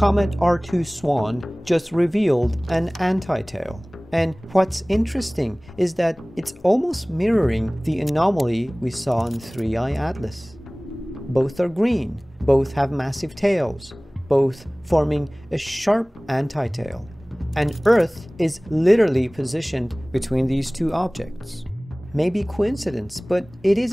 Comet R2 Swan just revealed an anti-tail. And what's interesting is that it's almost mirroring the anomaly we saw in 3i Atlas. Both are green, both have massive tails, both forming a sharp anti-tail. And Earth is literally positioned between these two objects. Maybe coincidence, but it is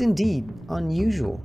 indeed unusual.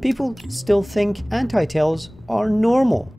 People still think anti-tails are normal.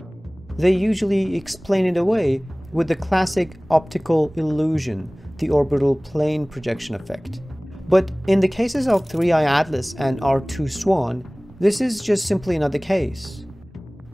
They usually explain it away with the classic optical illusion, the orbital plane projection effect. But in the cases of 3i Atlas and R2 Swan, this is just simply not the case.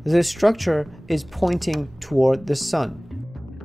The structure is pointing toward the sun,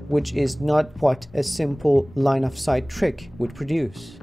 which is not what a simple line of sight trick would produce.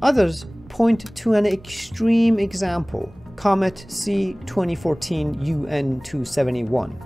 Others point to an extreme example, Comet C 2014 UN 271.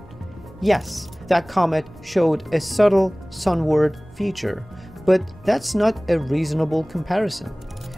Yes, that comet showed a subtle sunward feature, but that's not a reasonable comparison.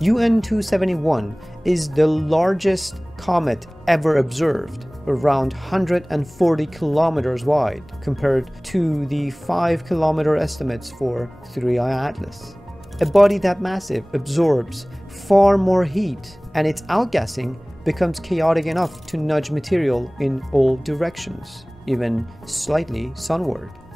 UN 271 is the largest comet ever observed, around 140 kilometers wide, compared to the 5 kilometer estimates for 3i Atlas. A body that massive absorbs far more heat, and its outgassing becomes chaotic enough to nudge material in all directions, even slightly sunward.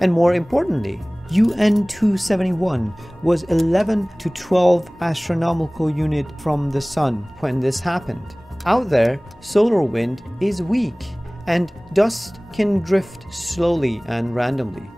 And more importantly, UN 271 was 11 to 12 astronomical unit from the sun when this happened. Out there, solar wind is weak and dust can drift slowly and randomly.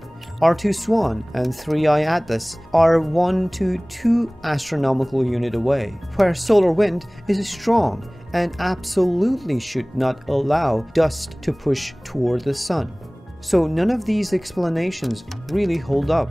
R2 Swan and 3i Atlas are 1 to 2 astronomical unit away, where solar wind is strong and absolutely should not allow dust to push toward the sun. So none of these explanations really hold up.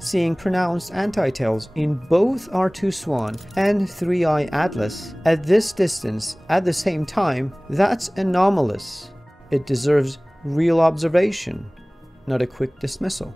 Seeing pronounced anti-tails in both R2 Swan and 3i Atlas at this distance at the same time, that's anomalous. It deserves real observation, not a quick dismissal.